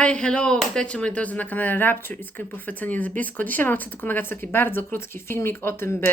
Hi, hello, witajcie moi drodzy na kanale Rapciu i Skryń Pochwycenie jest blisko. Dzisiaj mam chcę tylko nagrać taki bardzo krótki filmik o tym, by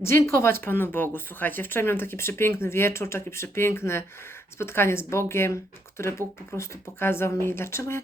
dziękować Panu Bogu. Słuchajcie, wczoraj miałam taki przepiękny wieczór, takie przepiękne spotkanie z Bogiem, które Bóg po prostu pokazał mi, dlaczego ja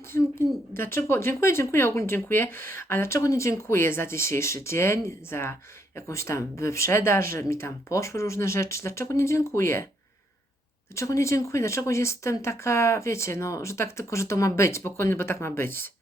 dlaczego, dziękuję, dziękuję, ogólnie dziękuję, ale dlaczego nie dziękuję za dzisiejszy dzień, za jakąś tam wyprzedaż, że mi tam poszły różne rzeczy, dlaczego nie dziękuję? Dlaczego nie dziękuję? Dlaczego jestem taka, wiecie, no, że tak tylko, że to ma być, bo koniec, bo tak ma być.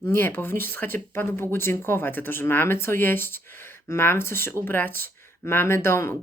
Nie, powinniście, słuchajcie, Panu Bogu dziękować za to, że mamy co jeść, mamy co się ubrać, mamy dom,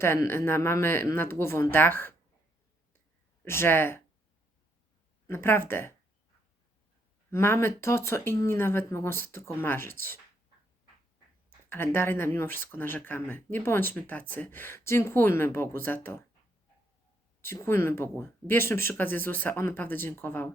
ten, na, mamy nad głową dach, że naprawdę mamy to, co inni nawet mogą sobie tylko marzyć. Ale dalej na mimo wszystko narzekamy. Nie bądźmy tacy. Dziękujmy Bogu za to. Dziękujmy Bogu. Bierzmy przykład Jezusa, On naprawdę dziękował.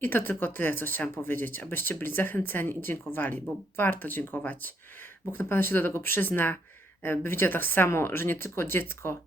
I to tylko tyle, co chciałam powiedzieć, abyście byli zachęceni i dziękowali, bo warto dziękować. Bóg na pewno się do tego przyzna, e, by widział tak samo, że nie tylko dziecko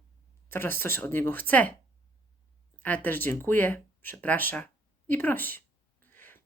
coraz coś od Niego chce, ale też dziękuję, przeprasza i prosi.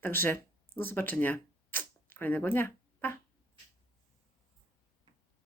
Także do zobaczenia kolejnego dnia.